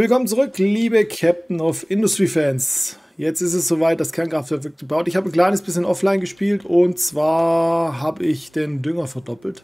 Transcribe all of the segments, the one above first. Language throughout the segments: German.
Willkommen zurück, liebe Captain of Industry Fans. Jetzt ist es soweit, das Kernkraftwerk wird gebaut. Ich habe ein kleines bisschen offline gespielt und zwar habe ich den Dünger verdoppelt.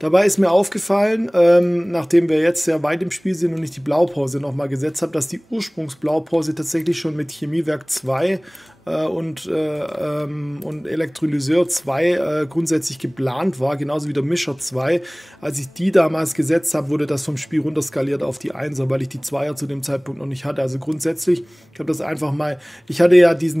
Dabei ist mir aufgefallen, ähm, nachdem wir jetzt sehr weit im Spiel sind und ich die Blaupause nochmal gesetzt habe, dass die Ursprungsblaupause tatsächlich schon mit Chemiewerk 2 äh, und, äh, ähm, und Elektrolyseur 2 äh, grundsätzlich geplant war, genauso wie der Mischer 2. Als ich die damals gesetzt habe, wurde das vom Spiel runterskaliert auf die 1er, weil ich die 2er zu dem Zeitpunkt noch nicht hatte. Also grundsätzlich, ich habe das einfach mal, ich hatte ja diesen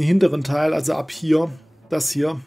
hinteren Teil, also ab hier, das hier,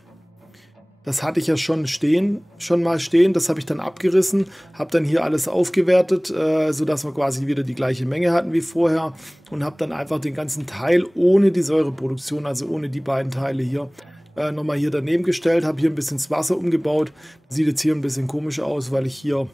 das hatte ich ja schon stehen, schon mal stehen. Das habe ich dann abgerissen, habe dann hier alles aufgewertet, äh, sodass wir quasi wieder die gleiche Menge hatten wie vorher und habe dann einfach den ganzen Teil ohne die Säureproduktion, also ohne die beiden Teile hier, äh, nochmal hier daneben gestellt, habe hier ein bisschen das Wasser umgebaut. Sieht jetzt hier ein bisschen komisch aus, weil ich hier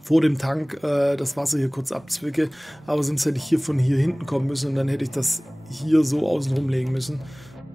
vor dem Tank äh, das Wasser hier kurz abzwicke, aber sonst hätte ich hier von hier hinten kommen müssen und dann hätte ich das hier so außen rumlegen müssen.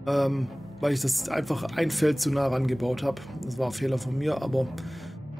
Ähm, weil ich das einfach ein Feld zu nah rangebaut habe. Das war ein Fehler von mir, aber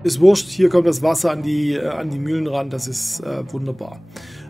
ist wurscht. Hier kommt das Wasser an die, äh, an die Mühlen ran, das ist äh, wunderbar.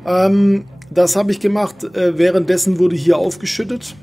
Ähm, das habe ich gemacht. Äh, währenddessen wurde hier aufgeschüttet.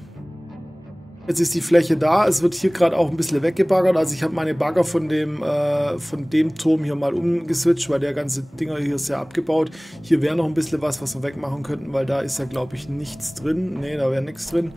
Jetzt ist die Fläche da. Es wird hier gerade auch ein bisschen weggebaggert. Also ich habe meine Bagger von dem, äh, von dem Turm hier mal umgeswitcht, weil der ganze Dinger hier ist ja abgebaut. Hier wäre noch ein bisschen was, was wir wegmachen könnten, weil da ist ja, glaube ich, nichts drin. Ne, da wäre nichts drin.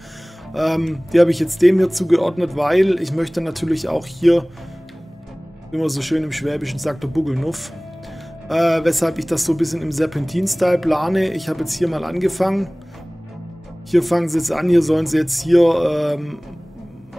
Ähm, die habe ich jetzt dem hier zugeordnet, weil ich möchte natürlich auch hier, immer so schön im Schwäbischen sagt der Buggelnuff, äh, weshalb ich das so ein bisschen im Serpentin-Style plane. Ich habe jetzt hier mal angefangen. Hier fangen sie jetzt an, hier sollen sie jetzt hier ähm,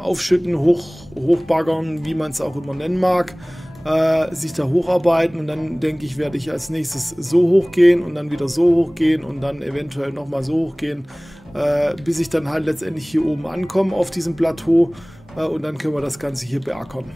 aufschütten, hoch, hochbaggern, wie man es auch immer nennen mag. Äh, sich da hocharbeiten und dann denke ich, werde ich als nächstes so hochgehen und dann wieder so hochgehen und dann eventuell nochmal so hochgehen, äh, bis ich dann halt letztendlich hier oben ankomme auf diesem Plateau äh, und dann können wir das Ganze hier beackern.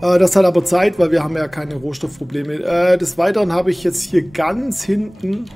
Äh, das hat aber Zeit, weil wir haben ja keine Rohstoffprobleme. Äh, des Weiteren habe ich jetzt hier ganz hinten,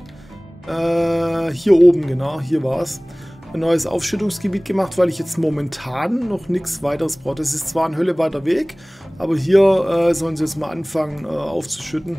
äh, hier oben genau, hier war es, ein neues Aufschüttungsgebiet gemacht, weil ich jetzt momentan noch nichts weiteres brauche. Das ist zwar ein hölleweiter Weg, aber hier sollen sie jetzt mal anfangen aufzuschütten.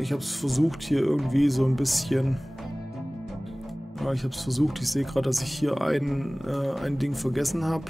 Ich habe es versucht hier irgendwie so ein bisschen ja, ich habe es versucht. Ich sehe gerade, dass ich hier ein, äh, ein Ding vergessen habe.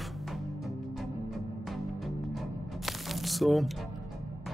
So.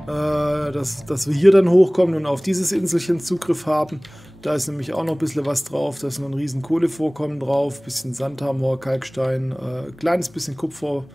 Äh, dass, dass wir hier dann hochkommen und auf dieses Inselchen Zugriff haben. Da ist nämlich auch noch ein bisschen was drauf. Da ist noch ein riesen Kohlevorkommen drauf. Bisschen Sandhammer, Kalkstein, äh, kleines bisschen Kupfer.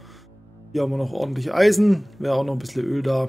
Hier haben wir noch ordentlich Eisen. Wäre auch noch ein bisschen Öl da.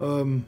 Ähm,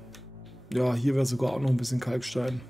ja, hier wäre sogar auch noch ein bisschen Kalkstein.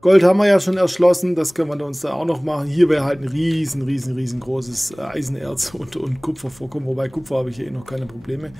Gold haben wir ja schon erschlossen, das können wir uns da auch noch machen. Hier wäre halt ein riesen, riesen, riesengroßes Eisenerz und, und Kupfervorkommen, wobei Kupfer habe ich hier eh noch keine Probleme.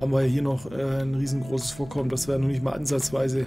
Haben wir hier noch äh, ein riesengroßes Vorkommen, das wir noch nicht mal ansatzweise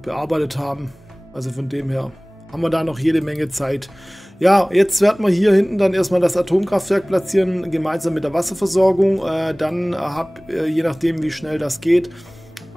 bearbeitet haben. Also von dem her haben wir da noch jede Menge Zeit. Ja, jetzt werden wir hier hinten dann erstmal das Atomkraftwerk platzieren, gemeinsam mit der Wasserversorgung. Äh, dann habe, äh, je nachdem wie schnell das geht,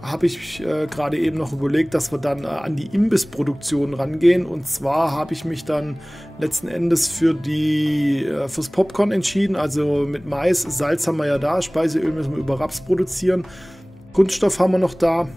habe ich äh, gerade eben noch überlegt, dass wir dann äh, an die Imbiss-Produktion rangehen. Und zwar habe ich mich dann letzten Endes für die äh, fürs Popcorn entschieden. Also mit Mais, Salz haben wir ja da, Speiseöl müssen wir über Raps produzieren. Kunststoff haben wir noch da.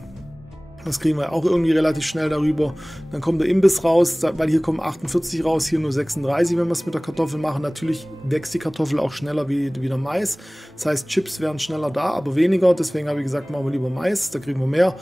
Das kriegen wir auch irgendwie relativ schnell darüber. Dann kommt der Imbiss raus, weil hier kommen 48 raus, hier nur 36, wenn wir es mit der Kartoffel machen. Natürlich wächst die Kartoffel auch schneller wie, wie der Mais. Das heißt, Chips wären schneller da, aber weniger. Deswegen habe ich gesagt, machen wir lieber Mais, da kriegen wir mehr.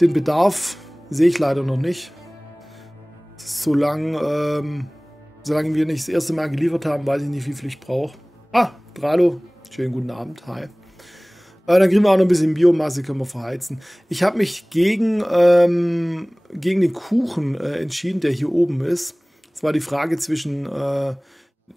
Den Bedarf sehe ich leider noch nicht. Solange, ähm, solange wir nicht das erste Mal geliefert haben, weiß ich nicht, wie viel ich brauche. Ah, Dralo, schönen guten Abend, hi. Äh, dann kriegen wir auch noch ein bisschen Biomasse, können wir verheizen. Ich habe mich gegen, ähm, gegen den Kuchen äh, entschieden, der hier oben ist. Das war die Frage zwischen, äh,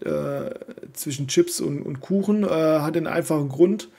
äh zwischen Chips und, und Kuchen. Äh, hat den einfachen Grund.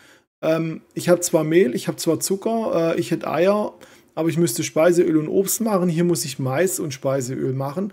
Ähm, ich habe zwar Mehl, ich habe zwar Zucker, äh, ich hätte Eier, aber ich müsste Speiseöl und Obst machen. Hier muss ich Mais und Speiseöl machen.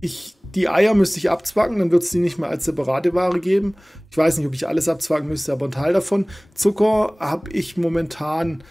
Ich die Eier müsste ich abzwacken, dann wird es die nicht mehr als separate Ware geben. Ich weiß nicht, ob ich alles abzwacken müsste, aber ein Teil davon. Zucker habe ich momentan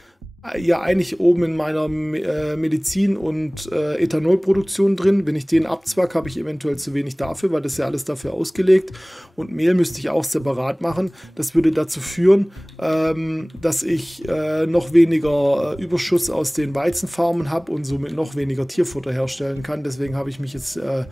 ja eigentlich oben in meiner äh, Medizin- und äh, Ethanolproduktion drin. Wenn ich den abzwack, habe ich eventuell zu wenig dafür, weil das ja alles dafür ausgelegt. Und Mehl müsste ich auch separat machen. Das würde dazu führen, ähm, dass ich äh, noch weniger äh, Überschuss aus den Weizenfarmen habe und somit noch weniger Tierfutter herstellen kann. Deswegen habe ich mich jetzt äh,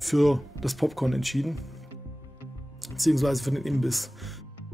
für das Popcorn entschieden. Beziehungsweise für den Imbiss.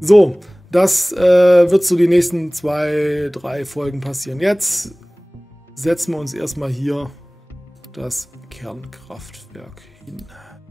So, das äh, wird so die nächsten zwei, drei Folgen passieren. Jetzt setzen wir uns erstmal hier das Kernkraftwerk hin.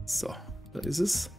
So, da ist es.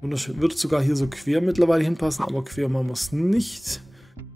Wunderschön. Wird sogar hier so quer mittlerweile hinpassen, aber quer machen wir es nicht.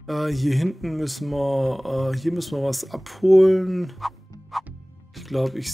Äh, hier hinten müssen wir, äh, hier müssen wir was abholen. Ich glaube, ich,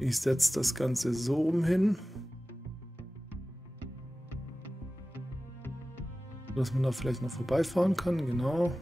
ich setze das Ganze so rum hin. Dass man da vielleicht noch vorbeifahren kann, genau.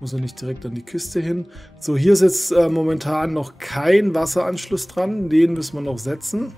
Muss er nicht direkt an die Küste hin. So, hier ist jetzt äh, momentan noch kein Wasseranschluss dran. Den müssen wir noch setzen.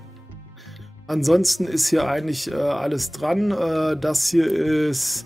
Ansonsten ist hier eigentlich äh, alles dran. Äh, das hier ist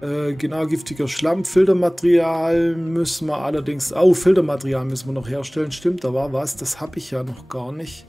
äh, genau giftiger Schlamm. Filtermaterial müssen wir allerdings... Oh, Filtermaterial müssen wir noch herstellen. Stimmt, da war was. Das habe ich ja noch gar nicht.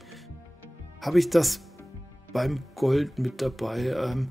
Habe ich das beim Gold mit dabei? Ähm,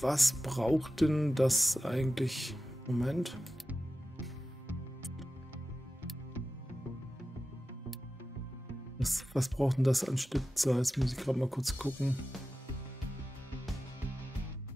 was braucht denn das eigentlich? Moment. Was, was braucht denn das an Stückzahl? Jetzt muss ich gerade mal kurz gucken.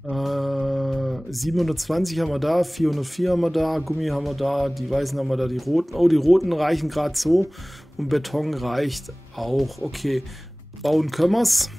Äh, 720 haben wir da, 404 haben wir da, Gummi haben wir da, die weißen haben wir da, die roten. Oh, die roten reichen gerade so und Beton reicht auch. Okay, bauen können wir es.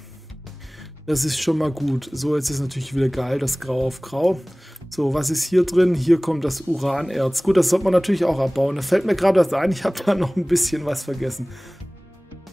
Das ist schon mal gut. So, jetzt ist natürlich wieder geil, das Grau auf Grau. So, was ist hier drin? Hier kommt das Uranerz. Gut, das sollte man natürlich auch abbauen. Da fällt mir gerade was ein, ich habe da noch ein bisschen was vergessen.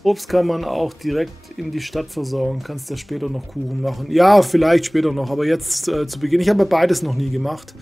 Obst kann man auch direkt in die Stadt versorgen. Kannst ja später noch Kuchen machen. Ja, vielleicht später noch, aber jetzt äh, zu Beginn. Ich habe beides noch nie gemacht.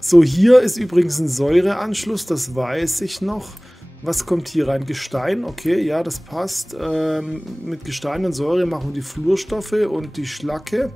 So, hier ist übrigens ein Säureanschluss, das weiß ich noch. Was kommt hier rein? Gestein, okay, ja, das passt. Ähm, mit Gestein und Säure machen wir die Flurstoffe und die Schlacke.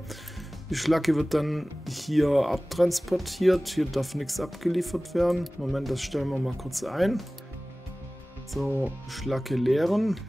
Die Schlacke wird dann hier abtransportiert. Hier darf nichts abgeliefert werden. Moment, das stellen wir mal kurz ein. So, Schlacke leeren.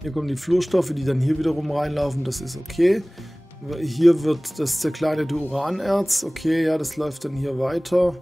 Hier kommen die Flurstoffe, die dann hier wiederum reinlaufen. Das ist okay. Hier wird das zerkleinerte Uranerz. Okay, ja, das läuft dann hier weiter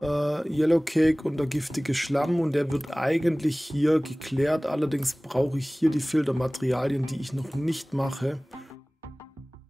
äh, Yellow Cake und der giftige Schlamm und der wird eigentlich hier geklärt. Allerdings brauche ich hier die Filtermaterialien, die ich noch nicht mache.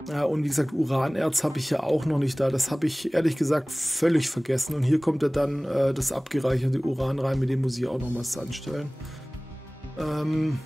Ja, und wie gesagt, Uranerz habe ich ja auch noch nicht da. Das habe ich ehrlich gesagt völlig vergessen. Und hier kommt ja dann äh, das abgereicherte Uran rein, mit dem muss ich auch noch was anstellen. Ähm,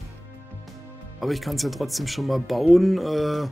aber ich kann es ja trotzdem schon mal bauen. Äh,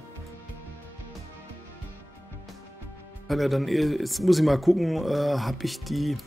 kann ja dann, jetzt muss ich mal gucken, äh, habe ich die,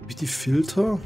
habe ich die Filter?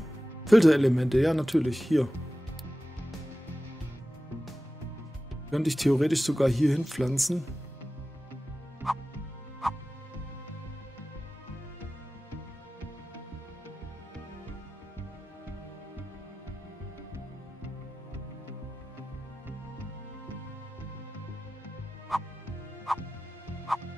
Filterelemente, ja natürlich, hier. Könnte ich theoretisch sogar hier hinpflanzen.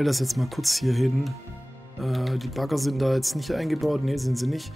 Stelle das jetzt mal kurz hier hin. Äh, die Bagger sind da jetzt nicht eingebaut. Ne, sind sie nicht.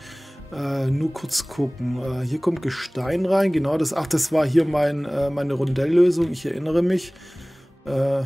Äh, nur kurz gucken. Äh, hier kommt Gestein rein. Genau das. Ach, das war hier mein, äh, meine Rondelllösung. Ich erinnere mich. Äh,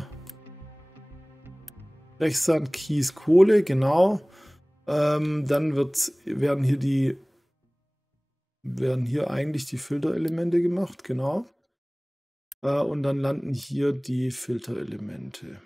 Rechsand, Kies, Kohle. Genau. Ähm, dann wird, werden hier die werden hier eigentlich die Filterelemente gemacht. Genau. Äh, und dann landen hier die Filterelemente.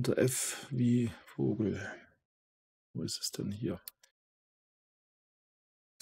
Unter F wie Vogel. Wo ist es denn hier?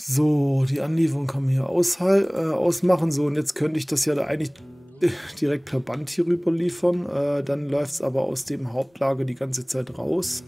So, die Anlieferung kann man hier äh, ausmachen. So, und jetzt könnte ich das ja da eigentlich direkt per Band hier rüber liefern. Äh, dann läuft es aber aus dem Hauptlager die ganze Zeit raus.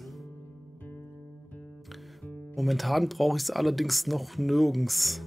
Momentan brauche ich es allerdings noch nirgends.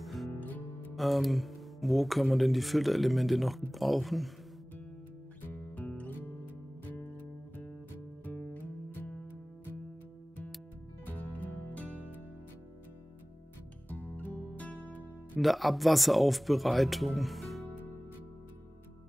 Ähm, wo können wir denn die Filterelemente noch gebrauchen? In der Abwasseraufbereitung.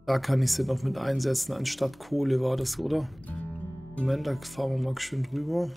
Da kann ich sie noch mit einsetzen, anstatt Kohle war das, oder? Moment, da fahren wir mal schön drüber.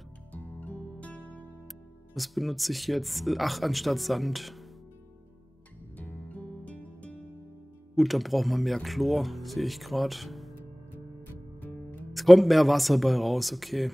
Was benutze ich jetzt? Ach, anstatt Sand. Gut, da braucht man mehr Chlor, sehe ich gerade. Es kommt mehr Wasser bei raus, okay.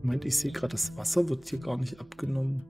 Moment, ich sehe gerade, das Wasser wird hier gar nicht abgenommen.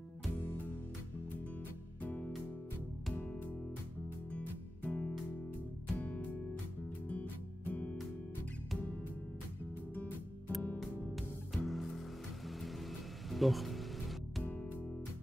Doch.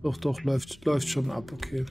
Doch, doch, läuft, läuft schon ab, okay.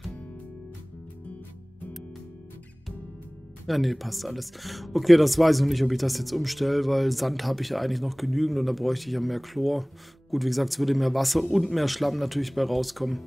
Ja, nee, passt alles. Okay, das weiß ich noch nicht, ob ich das jetzt umstelle, weil Sand habe ich ja eigentlich noch genügend und da bräuchte ich ja mehr Chlor. Gut, wie gesagt, es würde mehr Wasser und mehr Schlamm natürlich bei rauskommen.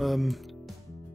Ähm,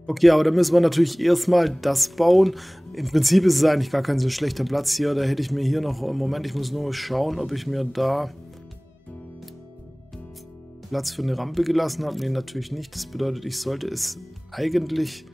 okay, aber da müssen wir natürlich erstmal das bauen. Im Prinzip ist es eigentlich gar kein so schlechter Platz hier. Da hätte ich mir hier noch... Moment, ich muss nur schauen, ob ich mir da Platz für eine Rampe gelassen habe. Nee, natürlich nicht. Das bedeutet, ich sollte es eigentlich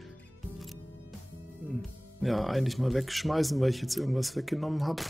ja, eigentlich mal wegschmeißen, weil ich jetzt irgendwas weggenommen habe.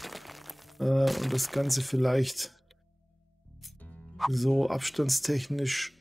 Äh, und das Ganze vielleicht so abstandstechnisch...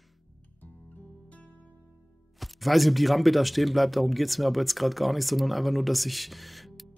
Ich weiß nicht, ob die Rampe da stehen bleibt, darum geht es mir aber jetzt gerade gar nicht, sondern einfach nur, dass ich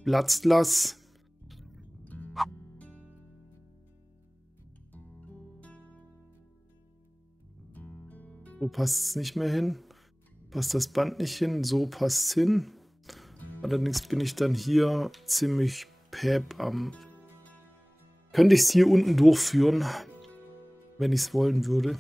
Platz lasse. So passt es nicht mehr hin. Passt das Band nicht hin, so passt es hin. Allerdings bin ich dann hier ziemlich päp am... Könnte ich es hier unten durchführen, wenn ich es wollen würde.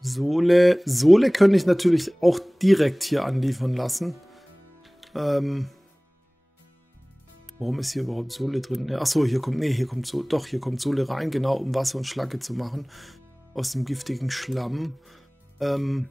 Sohle, Sohle könnte ich natürlich auch direkt hier anliefern lassen. Ähm, warum ist hier überhaupt Sohle drin? Achso, hier kommt, nee, hier kommt so, doch, hier kommt Sohle rein, genau, um Wasser und Schlacke zu machen aus dem giftigen Schlamm. Ähm,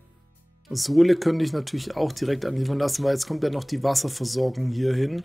Sohle könnte ich natürlich auch direkt anliefern lassen, weil jetzt kommt ja noch die Wasserversorgung hier hin,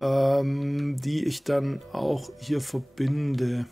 ähm, die ich dann auch hier verbinde.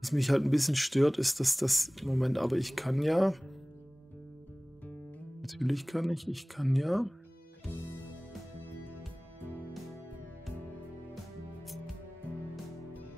Was mich halt ein bisschen stört, ist, dass das... Moment, aber ich kann ja... Natürlich kann ich, ich kann ja...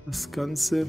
Das Ganze...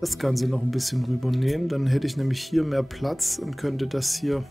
das Ganze noch ein bisschen rübernehmen. Dann hätte ich nämlich hier mehr Platz und könnte das hier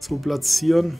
so platzieren.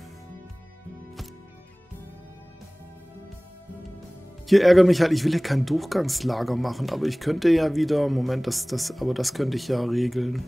Hier ärgert mich halt, ich will hier kein Durchgangslager machen, aber ich könnte ja wieder, Moment, das, das, aber das könnte ich ja regeln.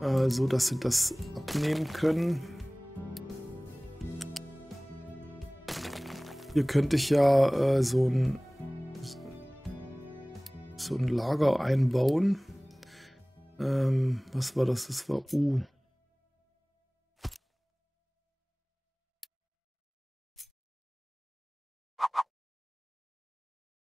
Äh, so, dass sie das abnehmen können. Hier könnte ich ja äh, so ein so ein Lager einbauen. Ähm, was war das? Das war U.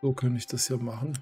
So könnte ich das ja machen.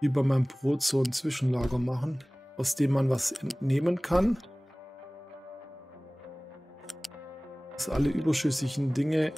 Wie bei meinem Brot so ein Zwischenlager machen, aus dem man was entnehmen kann. Dass alle überschüssigen Dinge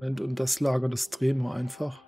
Moment, und das Lager, das drehen wir einfach.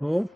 So.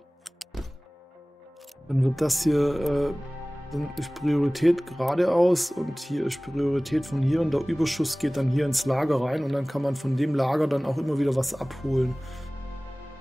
Dann wird das hier äh, dann ist Priorität geradeaus und hier ist Priorität von hier und der Überschuss geht dann hier ins Lager rein und dann kann man von dem Lager dann auch immer wieder was abholen.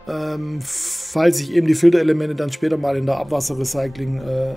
Ähm, falls ich eben die Filterelemente dann später mal in der Abwasserrecycling, äh,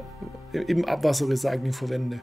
im Abwasserrecycling verwende.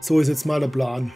So ist jetzt mal der Plan.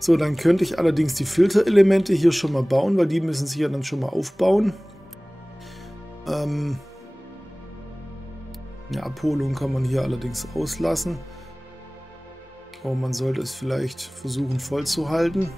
So, dann könnte ich allerdings die Filterelemente hier schon mal bauen, weil die müssen sich ja dann schon mal aufbauen. Ähm, eine Abholung kann man hier allerdings auslassen. Aber man sollte es vielleicht versuchen voll zu halten.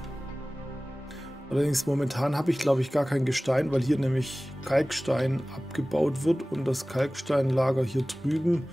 Allerdings momentan habe ich glaube ich gar kein Gestein, weil hier nämlich Kalkstein abgebaut wird und das Kalksteinlager hier drüben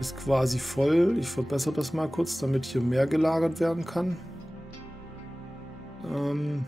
Ist quasi voll. Ich verbessere das mal kurz, damit hier mehr gelagert werden kann. Ähm,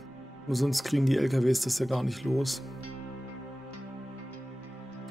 sonst kriegen die LKWs das ja gar nicht los.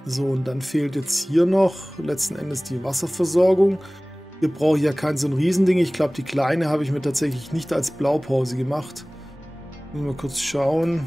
So, und dann fehlt jetzt hier noch letzten Endes die Wasserversorgung. Hier brauche ich ja kein so ein Riesending. Ich glaube, die kleine habe ich mir tatsächlich nicht als Blaupause gemacht. Mal kurz schauen.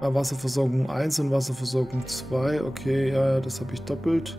Ah, Wasserversorgung 1 und Wasserversorgung 2. Okay, ja, das habe ich doppelt.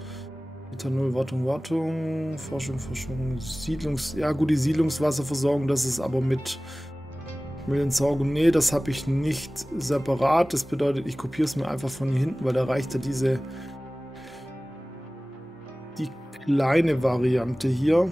Ethanol, Wartung, Wartung, Forschung, Forschung, Siedlungs... Ja gut, die Siedlungswasserversorgung, das ist aber mit Müllentsorgung. Nee, das habe ich nicht separat. Das bedeutet, ich kopiere es mir einfach von hier hinten, weil da reicht ja diese... die kleine Variante hier.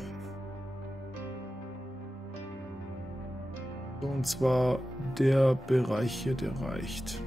Und zwar der Bereich hier, der reicht.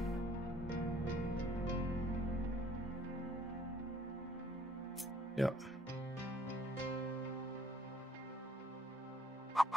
Ja.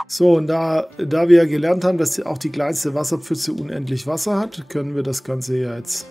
So, und da, da wir ja gelernt haben, dass auch die kleinste Wasserpfütze unendlich Wasser hat, können wir das Ganze ja jetzt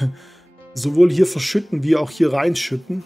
sowohl hier verschütten wie auch hier reinschütten.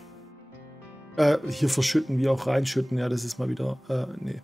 Äh, hier verschütten wie auch reinschütten. Ja, das ist mal wieder... Äh, nee.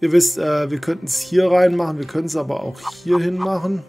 Ihr wisst, äh, wir könnten es hier reinmachen, wir können es aber auch hier hin machen.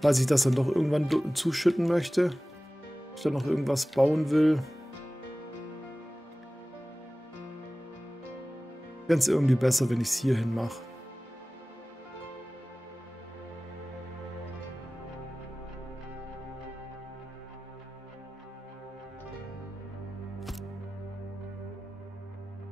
Falls ich das dann doch irgendwann zuschütten möchte. Ich dann noch irgendwas bauen will. Wäre es irgendwie besser, wenn ich es hierhin mache.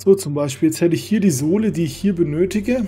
So, zum Beispiel, jetzt hätte ich hier die Sohle, die ich hier benötige.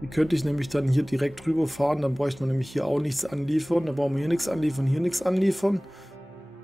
Die könnte ich nämlich dann hier direkt rüber fahren. Dann bräuchte man nämlich hier auch nichts anliefern. Da brauchen wir hier nichts anliefern, hier nichts anliefern.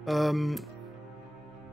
Ähm,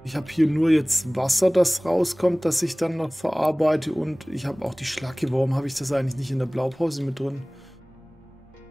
ich habe hier nur jetzt Wasser, das rauskommt, das ich dann noch verarbeite. Und ich habe auch die Schlacke. Warum habe ich das eigentlich nicht in der Blaupause mit drin?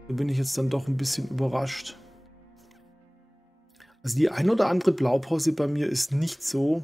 Da bin ich jetzt dann doch ein bisschen überrascht. Also die ein oder andere Blaupause bei mir ist nicht so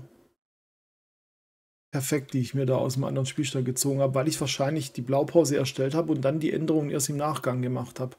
perfekt, die ich mir da aus einem anderen Spielstand gezogen habe, weil ich wahrscheinlich die Blaupause erstellt habe und dann die Änderungen erst im Nachgang gemacht habe.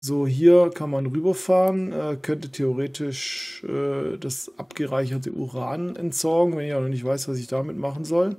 So, hier kann man rüberfahren, äh, könnte theoretisch äh, das abgereicherte Uran entsorgen, wenn ich auch noch nicht weiß, was ich damit machen soll.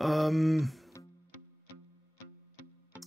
Ähm,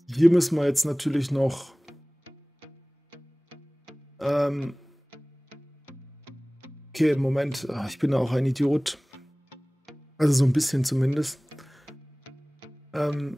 hier müssen wir jetzt natürlich noch ähm, Okay, Moment, ah, ich bin auch ein Idiot. Also so ein bisschen zumindest. Ähm,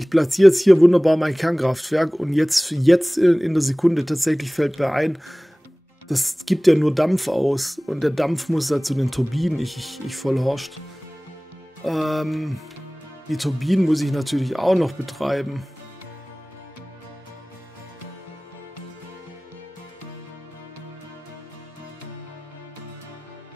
ich platziere jetzt hier wunderbar mein Kernkraftwerk und jetzt, jetzt in, der Sekunde tatsächlich fällt mir ein, das gibt ja nur Dampf aus und der Dampf muss da zu den Turbinen, ich, ich, ich voll. Ähm, die Turbinen muss ich natürlich auch noch betreiben.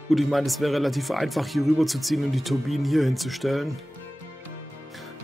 Gut, ich meine, es wäre relativ einfach hier rüber zu ziehen und die Turbinen hier hinzustellen.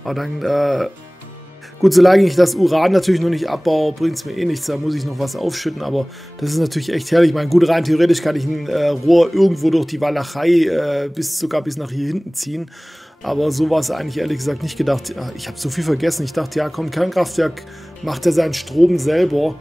Aber dann äh, Gut, solange ich das Uran natürlich noch nicht abbaue, bringt es mir eh nichts. Da muss ich noch was aufschütten. Aber das ist natürlich echt herrlich. Ich meine, gut, rein theoretisch kann ich ein äh, Rohr irgendwo durch die Walachei äh, bis sogar bis nach hier hinten ziehen. Aber so war es eigentlich ehrlich gesagt nicht gedacht. Ich habe so viel vergessen. Ich dachte, ja, komm, Kernkraftwerk macht er seinen Strom selber.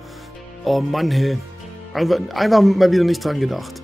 Oh Mann, hey. Einfach, einfach mal wieder nicht dran gedacht.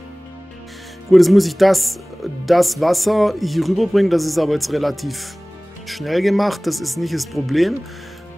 Gut, jetzt muss ich das, das Wasser hier rüberbringen. Das ist aber jetzt relativ schnell gemacht. Das ist nicht das Problem.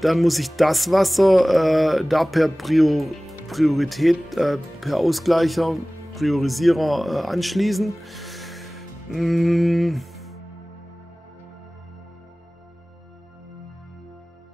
Dann muss ich das Wasser äh, da per Prior Priorität, äh, per Ausgleicher, Priorisierer äh, anschließen. Hm.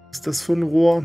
Was ist das für ein Rohr?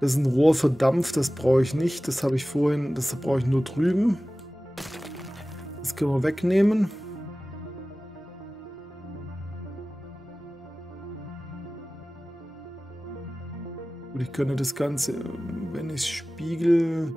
Das ist ein Rohr für Dampf, das brauche ich nicht. Das habe ich vorhin, das brauche ich nur drüben. Das können wir wegnehmen. Gut, ich könnte das Ganze, wenn ich spiegel...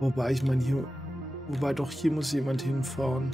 Wobei, ich meine hier... Wobei doch, hier muss jemand hinfahren.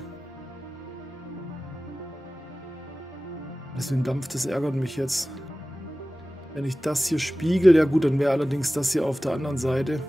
Deswegen dampft, das ärgert mich jetzt. Wenn ich das hier spiegel, ja gut, dann wäre allerdings das hier auf der anderen Seite.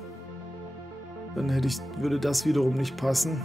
Dann hätte ich, würde das wiederum nicht passen.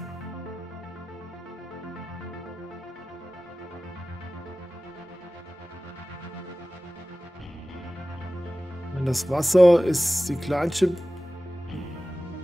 Das Wasser ist die kleinste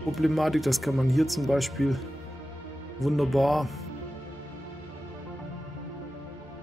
Problematik. Das kann man hier zum Beispiel wunderbar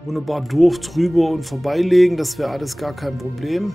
wunderbar durch, drüber und vorbeilegen. Das wäre alles gar kein Problem.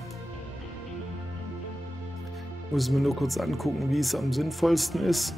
Muss ich mir nur kurz angucken, wie es am sinnvollsten ist.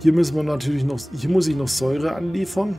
Hier müssen wir natürlich noch, hier muss ich noch Säure anliefern.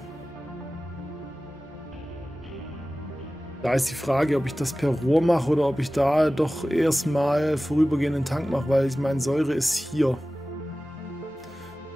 Da ist die Frage, ob ich das per Rohr mache oder ob ich da doch erstmal vorübergehenden Tank mache, weil ich meine, Säure ist hier.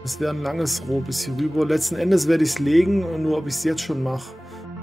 Das wäre ein langes Rohr bis hier rüber. Letzten Endes werde ich es legen, nur ob ich es jetzt schon mache.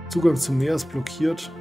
Zugang zum Meer ist blockiert.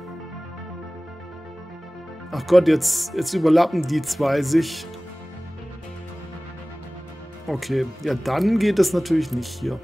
Ach Gott, jetzt, jetzt überlappen die zwei sich. Okay, ja dann geht das natürlich nicht hier.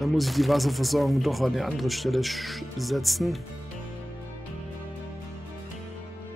Dann muss ich die Wasserversorgung doch an eine andere Stelle setzen.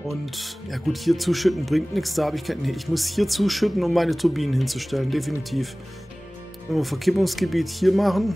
Und ja gut, hier zuschütten bringt nichts, da habe ich kein... Nee, ich muss hier zuschütten, um meine Turbinen hinzustellen, definitiv. Wenn wir Verkippungsgebiet hier machen.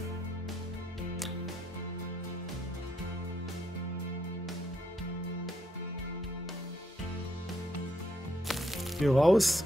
Hier raus.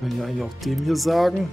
Kann ich eigentlich auch dem hier sagen.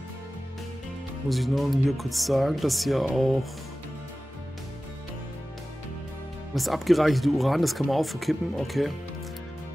Muss ich nur hier kurz sagen, dass hier auch das abgereichte Uran, das kann man auch verkippen. Okay.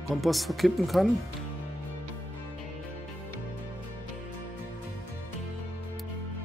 Kompost verkippen kann.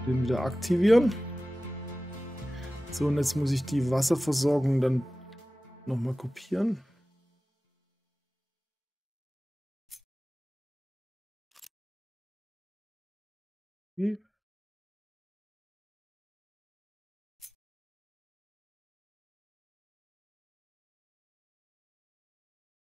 Den wieder aktivieren. So, und jetzt muss ich die Wasserversorgung dann nochmal kopieren. Wie?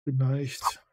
Vielleicht.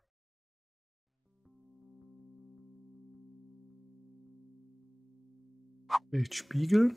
Vielleicht spiegeln.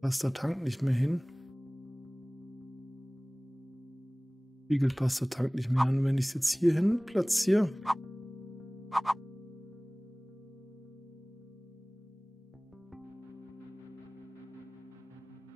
Passt der Tank nicht mehr hin. Spiegelt passt der Tank nicht mehr hin. Wenn ich es jetzt hier hin platziere.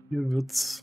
Hier wird es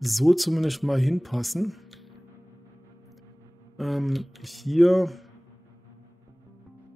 so zumindest mal hinpassen. Ähm, hier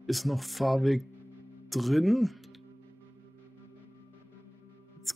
ist noch Fahrweg drin.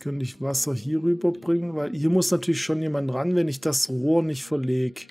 Könnte ich Wasser hier rüber bringen, weil hier muss natürlich schon jemand ran, wenn ich das Rohr nicht verlege,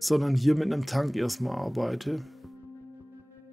sondern hier mit einem Tank erstmal arbeite.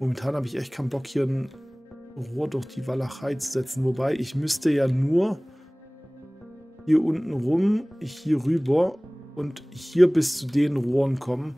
Momentan habe ich echt keinen Bock, hier ein Rohr durch die Walachei zu setzen. Wobei, ich müsste ja nur hier unten rum, hier rüber und hier bis zu den Rohren kommen.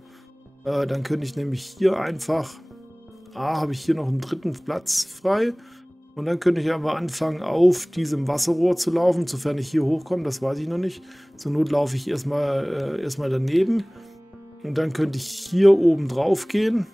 Äh, dann könnte ich nämlich hier einfach, A, habe ich hier noch einen dritten Platz frei. Und dann könnte ich aber anfangen, auf diesem Wasserrohr zu laufen, sofern ich hier hochkomme, das weiß ich noch nicht. Zur Not laufe ich erstmal äh, erstmal daneben. Und dann könnte ich hier oben drauf gehen.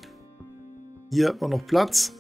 Hier hat man noch Platz.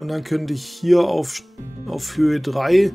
Und dann könnte ich hier auf, auf Höhe 3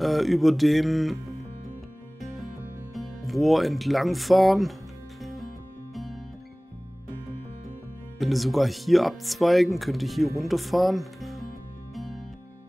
äh, über dem Rohr entlang fahren. Könnte sogar hier abzweigen, könnte hier runterfahren.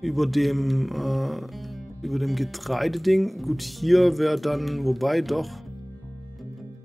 Über dem, äh, über dem Getreideding. Gut, hier wäre dann, wobei doch,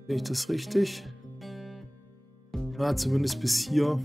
sehe ich das richtig? Na, zumindest bis hier.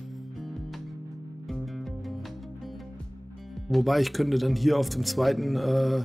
Wobei ich könnte dann hier auf dem zweiten äh,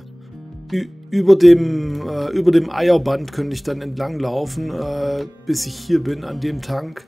über dem, äh, über dem Eierband könnte ich dann entlang laufen, äh, bis ich hier bin an dem Tank.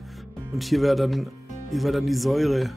Und hier wäre dann, hier dann die Säure.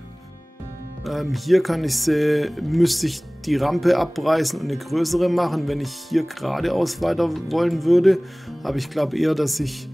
Ähm, hier kann ich sie, müsste ich die Rampe abreißen und eine größere machen, wenn ich hier geradeaus weiter wollen würde. Aber ich glaube eher, dass ich,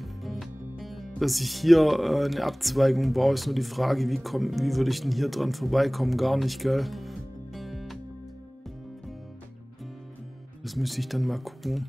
dass ich hier äh, eine Abzweigung baue. Ist nur die Frage, wie, wie würde ich denn hier dran vorbeikommen? Gar nicht, gell? Das müsste ich dann mal gucken.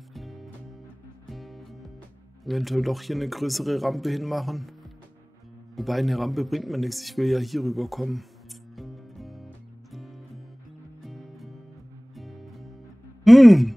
Eventuell doch hier eine größere Rampe hinmachen. Wobei eine Rampe bringt mir nichts. Ich will ja hier rüber kommen. Hm.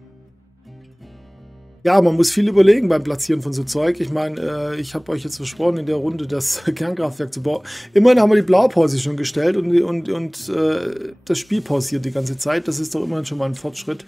Ja, man muss viel überlegen beim Platzieren von so Zeug. Ich meine, äh, ich habe euch jetzt versprochen, in der Runde das Kernkraftwerk zu bauen. Immerhin haben wir die Blaupause schon gestellt und, und, und äh, das Spiel pausiert die ganze Zeit. Das ist doch immerhin schon mal ein Fortschritt.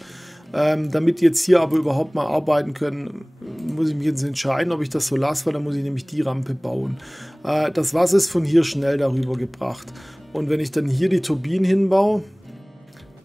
Ähm, damit jetzt hier aber überhaupt mal arbeiten können, muss ich mich jetzt entscheiden, ob ich das so lasse, weil dann muss ich nämlich die Rampe bauen. Äh, das Wasser ist von hier schnell darüber gebracht. Und wenn ich dann hier die Turbinen hinbaue,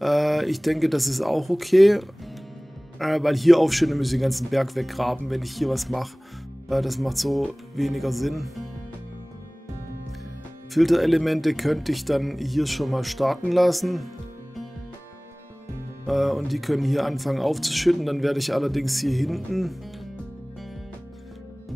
äh, ich denke, das ist auch okay. Äh, weil hier aufschütten müssen den ganzen Berg weggraben, wenn ich hier was mache. Äh, das macht so weniger Sinn. Filterelemente könnte ich dann hier schon mal starten lassen. Äh, und die können hier anfangen aufzuschütten. Dann werde ich allerdings hier hinten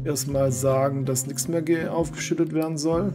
erstmal sagen, dass nichts mehr aufgeschüttet werden soll.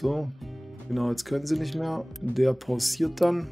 So, genau, jetzt können sie nicht mehr. Der pausiert dann.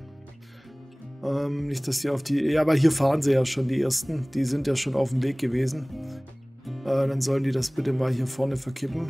Ähm, nicht, dass die auf die... Ja, aber hier fahren sie ja schon, die ersten. Die sind ja schon auf dem Weg gewesen. Äh, dann sollen die das bitte mal hier vorne verkippen.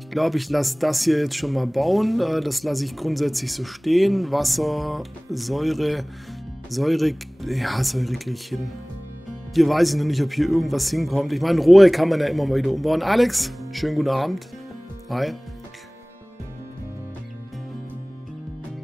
Ich glaube, ich lasse das hier jetzt schon mal bauen. Äh, das lasse ich grundsätzlich so stehen. Wasser, Säure, Säure... Ja, Säure kriege ich hin. Hier weiß ich noch nicht, ob hier irgendwas hinkommt. Ich meine, Rohre kann man ja immer mal wieder umbauen. Alex, schönen guten Abend. Hi.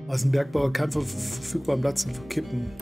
Was ein Bergbauer ver verfügbaren Platz verkippen.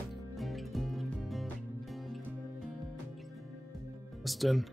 Was denn?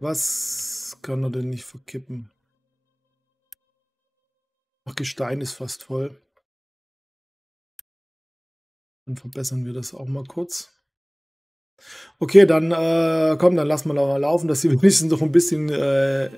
Was kann er denn nicht verkippen? Ach, Gestein ist fast voll. Dann verbessern wir das auch mal kurz. Okay, dann äh, komm, dann lassen wir mal laufen, dass hier wenigstens noch ein bisschen äh,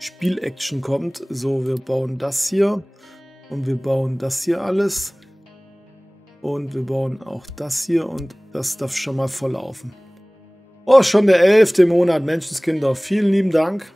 Spiel-Action kommt. So, wir bauen das hier und wir bauen das hier alles. Und wir bauen auch das hier und das darf schon mal voll laufen. Oh, schon der elfte Monat, Menschenskinder. Vielen lieben Dank.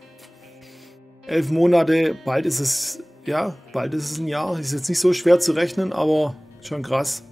Elf Monate, bald ist es, ja, bald ist es ein Jahr. Ist jetzt nicht so schwer zu rechnen, aber schon krass.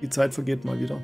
Die Zeit vergeht mal wieder.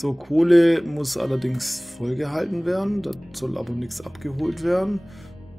So, Kohle muss allerdings vollgehalten werden. Da soll aber nichts abgeholt werden.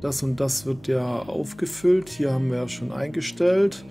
Das und das wird ja aufgefüllt. Hier haben wir ja schon eingestellt.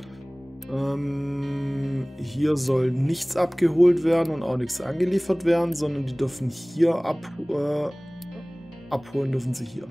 Ähm, hier soll nichts abgeholt werden und auch nichts angeliefert werden, sondern die dürfen hier ab, äh, abholen, dürfen sie hier.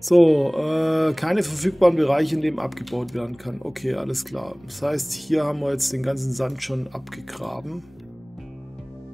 So, äh, keine verfügbaren Bereiche, in denen abgebaut werden kann. Okay, alles klar. Das heißt, hier haben wir jetzt den ganzen Sand schon abgegraben.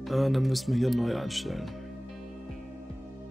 Äh, dann müssen wir hier neu einstellen.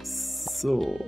So.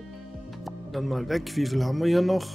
Dann mal weg. Wie viel haben wir hier noch?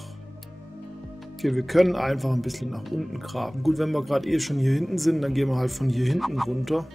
Okay, wir können einfach ein bisschen nach unten graben. Gut, wenn wir gerade eh schon hier hinten sind, dann gehen wir halt von hier hinten runter.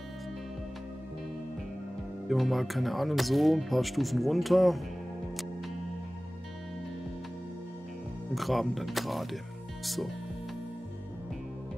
Gehen wir mal, keine Ahnung, so ein paar Stufen runter. Und graben dann gerade. So.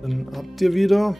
Dann habt ihr wieder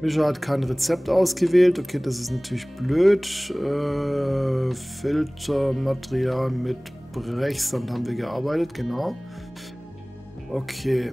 Mischer hat kein Rezept ausgewählt. Okay, das ist natürlich blöd. Äh, Filtermaterial mit Brechsand haben wir gearbeitet, genau. Okay.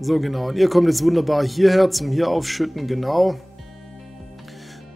So, genau. Und ihr kommt jetzt wunderbar hierher zum hier aufschütten, genau.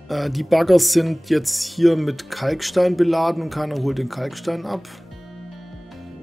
Äh, die Baggers sind jetzt hier mit Kalkstein beladen und keiner holt den Kalkstein ab.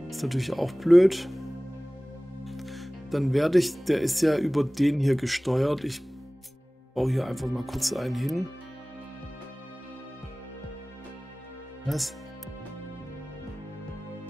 Ist natürlich auch blöd. Dann werde ich, der ist ja über den hier gesteuert. Ich baue hier einfach mal kurz einen hin. Was?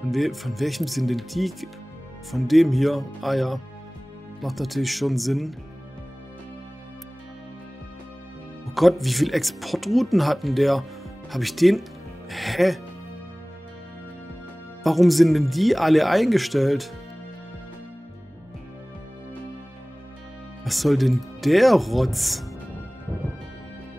Von, we von welchem sind denn die? Von dem hier? Ah ja. Macht natürlich schon Sinn. Oh Gott, wie viele Exportrouten hatten der? Habe ich den... Hä? Warum sind denn die alle eingestellt? Was soll denn der Rotz?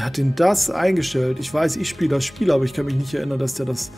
Wer hat denn das eingestellt? Ich weiß, ich spiele das Spiel, aber ich kann mich nicht erinnern, dass der das,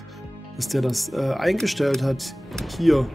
dass der das äh, eingestellt hat. Hier.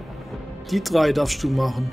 Die drei darfst du machen.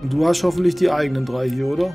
Und du hast hoffentlich die eigenen drei hier, oder?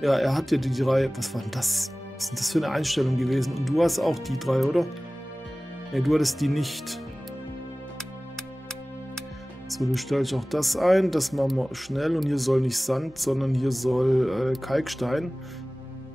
Ja, er hat ja die drei. Was war denn das? Was ist das für eine Einstellung gewesen? Und du hast auch die drei, oder? Ne, du hattest die nicht. So, du stellst auch das ein. Das machen wir schnell. Und hier soll nicht Sand, sondern hier soll äh, Kalkstein.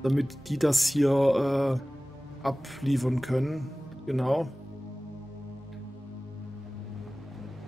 Damit die das hier äh, abliefern können. Genau.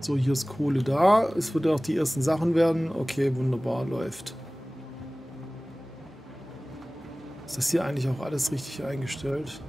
So, hier ist Kohle da. Es wird auch die ersten Sachen werden. Okay, wunderbar, läuft. Ist das hier eigentlich auch alles richtig eingestellt?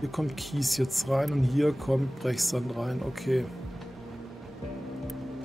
Hier kommt Kies jetzt rein und hier kommt Brechsand rein. Okay.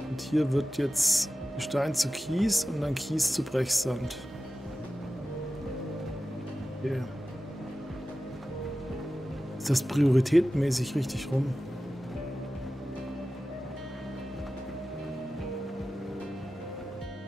Und hier wird jetzt Stein zu Kies und dann Kies zu Brechsand. Okay. Ist das prioritätenmäßig richtig rum?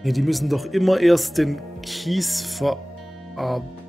Ne, die müssen doch immer erst den Kies verarbeiten.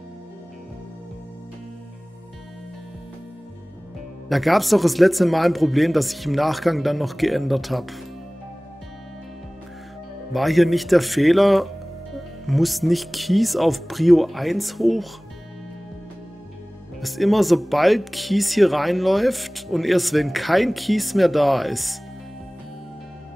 Da gab es doch das letzte Mal ein Problem, das ich im Nachgang dann noch geändert habe. War hier nicht der Fehler, muss nicht Kies auf Prio 1 hoch? Dass immer sobald Kies hier reinläuft und erst wenn kein Kies mehr da ist,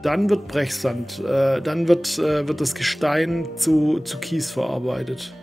dann wird Brechsand, äh, dann wird, äh, wird das Gestein zu, zu Kies verarbeitet.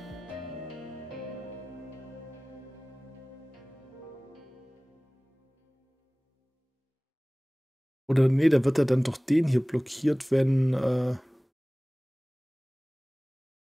Oder nee, da wird er dann doch den hier blockiert, wenn... Äh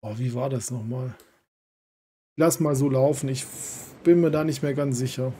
oh, wie war das nochmal? Lass mal so laufen, ich bin mir da nicht mehr ganz sicher.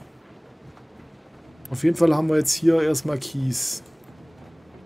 Auf jeden Fall haben wir jetzt hier erstmal Kies.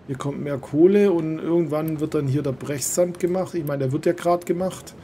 Hier kommt mehr Kohle und irgendwann wird dann hier der Brechsand gemacht. Ich meine, der wird ja gerade gemacht.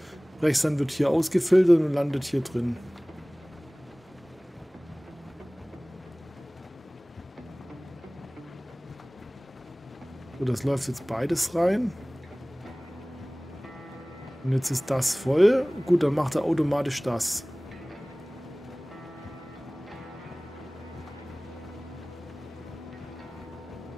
Brechsand wird hier ausgefiltert und landet hier drin. So, das läuft jetzt beides rein. Und jetzt ist das voll. Gut, dann macht er automatisch das.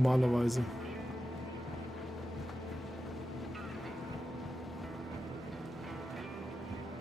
Normalerweise.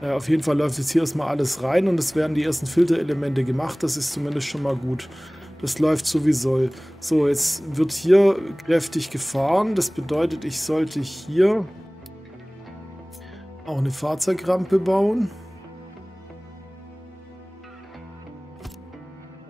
Ja, auf jeden Fall läuft jetzt hier erstmal alles rein und es werden die ersten Filterelemente gemacht. Das ist zumindest schon mal gut. Das läuft so wie soll. So, jetzt wird hier kräftig gefahren. Das bedeutet, ich sollte hier auch eine Fahrzeugrampe bauen.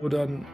Wo dann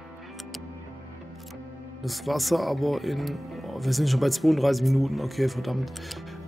das Wasser aber in... Oh, wir sind schon bei 32 Minuten. Okay, verdammt.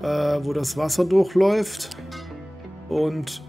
Äh, wo das Wasser durchläuft. Und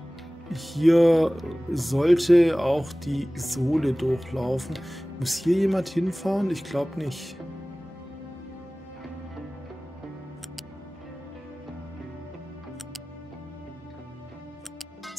hier sollte auch die Sohle durchlaufen. Muss hier jemand hinfahren? Ich glaube nicht.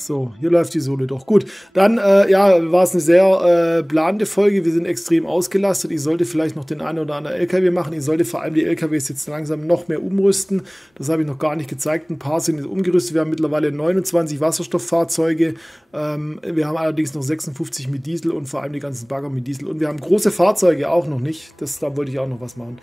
So, hier läuft die Sohle doch. Gut, dann äh, ja, war es eine sehr äh, planende Folge. Wir sind extrem ausgelastet. Ich sollte vielleicht noch den einen oder anderen LKW machen. Ich sollte vor allem die LKWs jetzt langsam noch mehr umrüsten. Das habe ich noch gar nicht gezeigt. Ein paar sind jetzt umgerüstet. Wir haben mittlerweile 29 Wasserstofffahrzeuge. Ähm, wir haben allerdings noch 56 mit Diesel und vor allem die ganzen Bagger mit Diesel. Und wir haben große Fahrzeuge auch noch nicht. Das, da wollte ich auch noch was machen.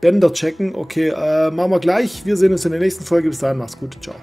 Bänder checken. Okay, äh, machen wir gleich. Wir sehen uns in der nächsten Folge. Bis dahin, mach's gut. Ciao.